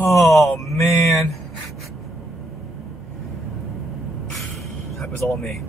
Oh man. That was all me.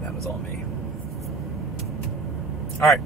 That was all me. All right.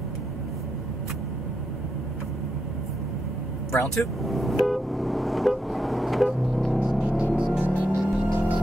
Round two.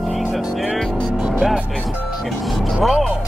Jesus, dude. That is strong.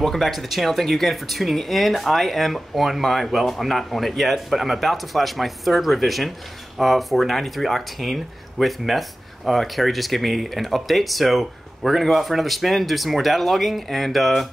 Everyone, welcome back to the channel. Thank you again for tuning in. I am on my, well, I'm not on it yet, but I'm about to flash my third revision uh, for 93 Octane with meth. Uh, Cary just gave me an update, so we're gonna go out for another spin, do some more data logging, and uh,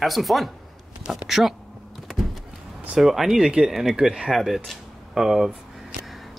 have some fun. The trunk. So I need to get in a good habit of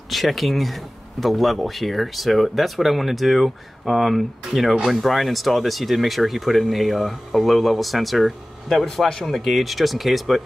checking the level here. So that's what I want to do. Um, you know, when Brian installed this, he did make sure he put in a, uh, a low level sensor that would flash on the gauge just in case. But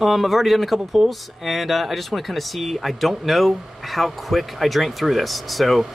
um, I've already done a couple pulls and uh, I just want to kind of see, I don't know how quick I drank through this. So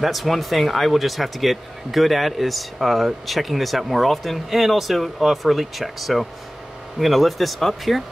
that's one thing I will just have to get good at is uh, checking this out more often and also uh, for leak checks. So I'm going to lift this up here.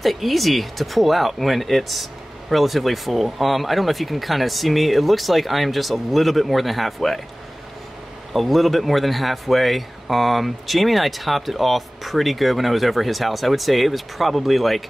Not that easy to pull out when it's relatively full. Um, I don't know if you can kind of see me. It looks like I'm just a little bit more than halfway. A little bit more than halfway. Um, Jamie and I topped it off pretty good when I was over his house. I would say it was probably like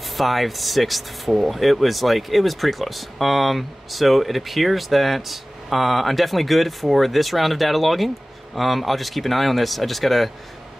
five sixth full. It was like, it was pretty close. Um, so it appears that uh, I'm definitely good for this round of data logging. Um, I'll just keep an eye on this. I just gotta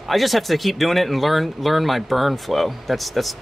I just have to keep doing it and learn learn my burn flow. That's that's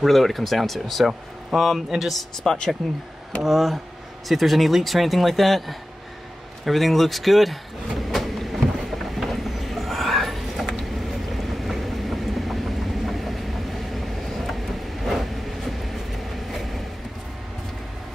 really what it comes down to. So, um, and just spot checking, uh, see if there's any leaks or anything like that. Everything looks good.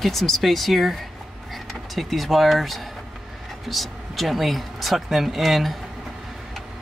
Get some space here. Take these wires, just gently tuck them in.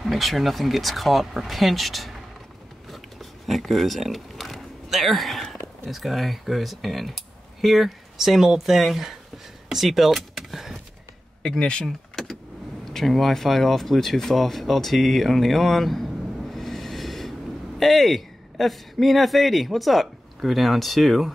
Make sure nothing gets caught or pinched. That goes in there. This guy goes in here. Same old thing. Seatbelt, ignition, turn Wi-Fi off, Bluetooth off, LTE only on. Hey, F me and F80, what's up? Go down to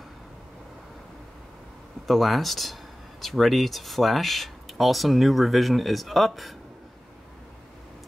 the last. It's ready to flash. Awesome new revision is up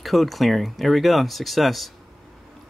code clearing. There we go, success.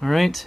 All right.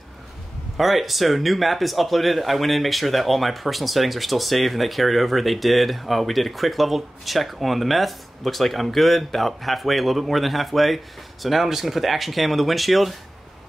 All right, so new map is uploaded. I went in and make sure that all my personal settings are still saved and they carried over. They did. Uh, we did a quick level check on the meth. Looks like I'm good, about halfway, a little bit more than halfway. So now I'm just gonna put the action cam on the windshield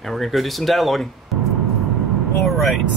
and we're gonna go do some data logging. All right.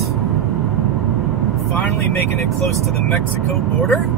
Finally making it close to the Mexico border.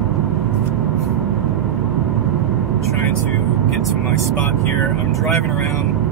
To get to my spot here. I'm driving around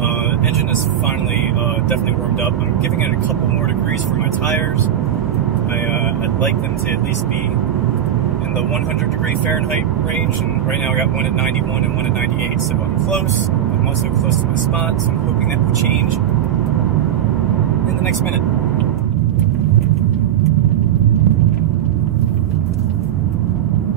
uh, engine is finally uh, definitely warmed up. I'm giving it a couple more degrees for my tires. I, uh, I'd like them to at least be in the 100 degree Fahrenheit range, and right now I got one at 91 and one at 98, so I'm close. I'm also close to my spot, so I'm hoping that will change in the next minute.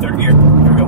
Third gear. Here we go.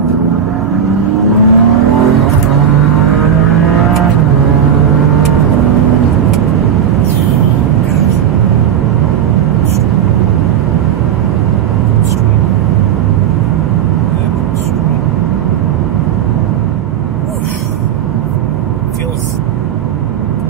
Feels,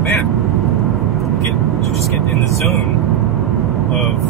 man, get you just get in the zone of,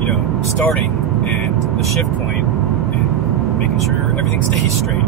you know, starting and the shift point and making sure everything stays straight.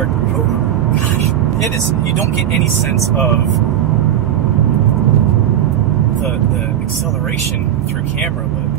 start, whew, gosh, it is. You don't get any sense of the the acceleration through camera, but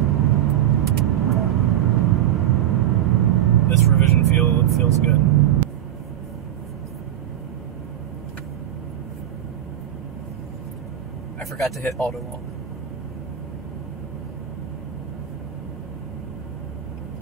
this revision feel feels good. I forgot to hit auto log.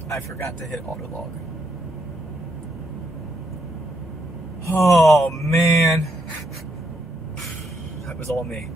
I forgot to hit auto log. Oh man. Was all me.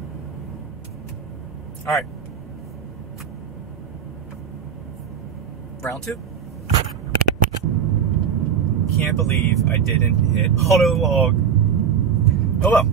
Alright. Round two. Can't believe I didn't hit auto log. Oh well.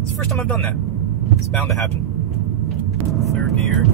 It's the first time I've done that. It's bound to happen. Third gear.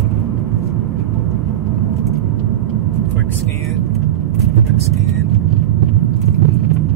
Quick scan. Quick scan.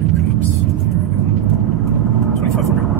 Here comes. Here we go. 2500.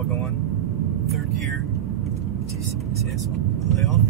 Log on. Third gear. TCS lay off.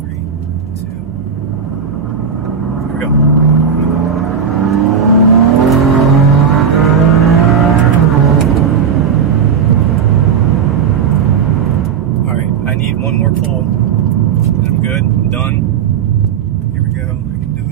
Three, two. Here we go. All right, I need one more pull, and I'm good. I'm done. Here we go. I can do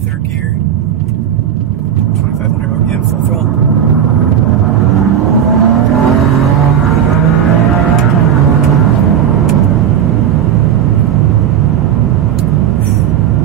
it. Third gear. 2500 RPM, full throttle.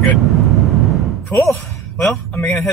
Good. Cool. Well,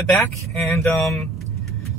Head back and um,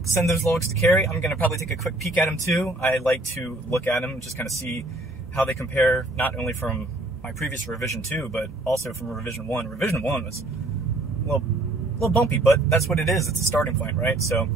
send those logs to Cary. I'm gonna probably take a quick peek at them too. I like to look at them, just kind of see how they compare, not only from my previous revision two, but also from revision one. Revision one was a little, a little bumpy, but that's what it is. It's a starting point, right? So,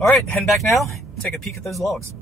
all right, heading back now. Take a peek at those logs.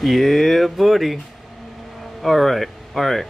Yeah, buddy. All right, all right.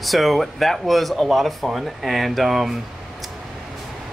So that was a lot of fun, and um,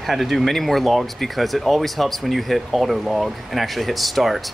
had to do many more logs because it always helps when you hit auto log and actually hit start.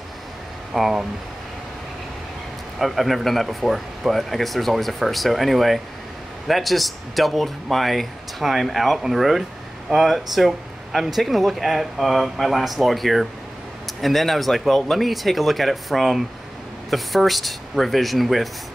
Um, I've, never done that before, but I guess there's always a first. So anyway, that just doubled my time out on the road. Uh, so I'm taking a look at uh, my last log here, and then I was like, well, let me take a look at it from the first revision with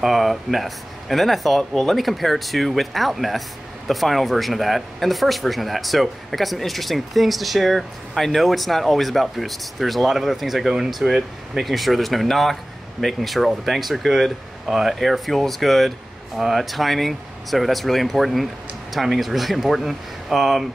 uh, meth. And then I thought, well, let me compare it to without meth, the final version of that, and the first version of that. So I got some interesting things to share. I know it's not always about boosts. There's a lot of other things that go into it, making sure there's no knock, making sure all the banks are good, uh, air fuel is good, uh, timing. So that's really important. Timing is really important. Um,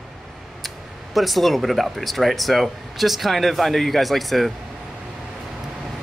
but it's a little bit about boost, right? So just kind of, I know you guys like to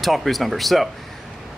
talk boost numbers. So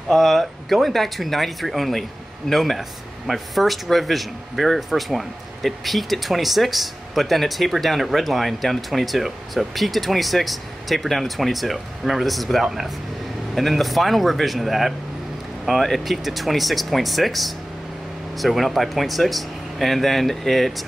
uh, going back to 93 only, no meth, my first revision, very first one, it peaked at 26, but then it tapered down at redline down to 22. So it peaked at 26, tapered down to 22. Remember, this is without meth. And then the final revision of that, uh, it peaked at 26.6, so it went up by 0.6, and then it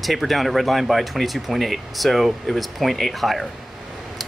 tapered down at redline by 22.8, so it was 0.8 higher.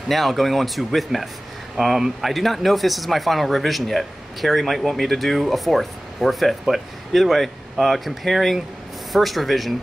Now going on to with meth. Um, I do not know if this is my final revision yet. Cary might want me to do a fourth or a fifth, but either way, uh, comparing first revision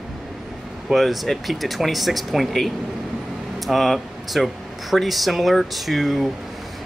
was it peaked at 26.8, uh, so pretty similar to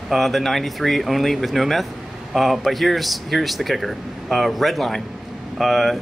uh, the 93 only with no meth. Uh, but here's here's the kicker: uh, Redline uh,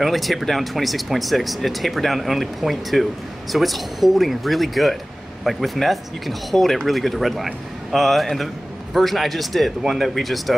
only tapered down 26.6. It tapered down only 0.2, so it's holding really good. Like with meth, you can hold it really good to Redline. Uh, and the version I just did, the one that we just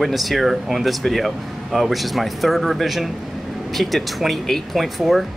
witnessed here on this video, uh, which is my third revision, peaked at 28.4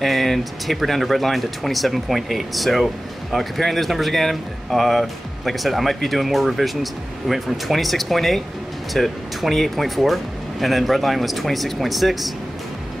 and tapered down to redline to 27.8. So uh, comparing those numbers again, uh, like I said, I might be doing more revisions. We went from 26.8 to 28.4, and then redline was 26.6,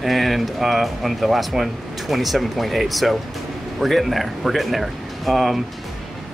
and uh, on the last one, 27.8. So we're getting there. We're getting there. Um,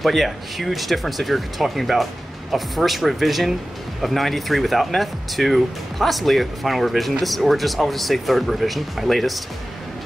but yeah, huge difference if you're talking about a first revision of 93 without meth to possibly a final revision. This or just I'll just say third revision, my latest.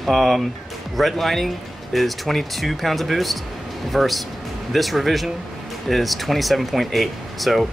Um, redlining is 22 pounds of boost versus This revision is 27.8. So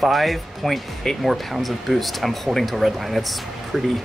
5.8 more pounds of boost I'm holding to redline. That's pretty,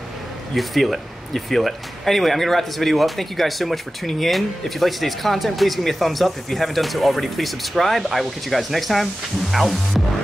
you feel it. You feel it. Anyway, I'm gonna wrap this video up. Thank you guys so much for tuning in. If you like today's content, please give me a thumbs up. If you haven't done so already, please subscribe. I will catch you guys next time. Out.